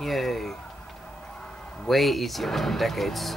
Yay. Way easier than decades.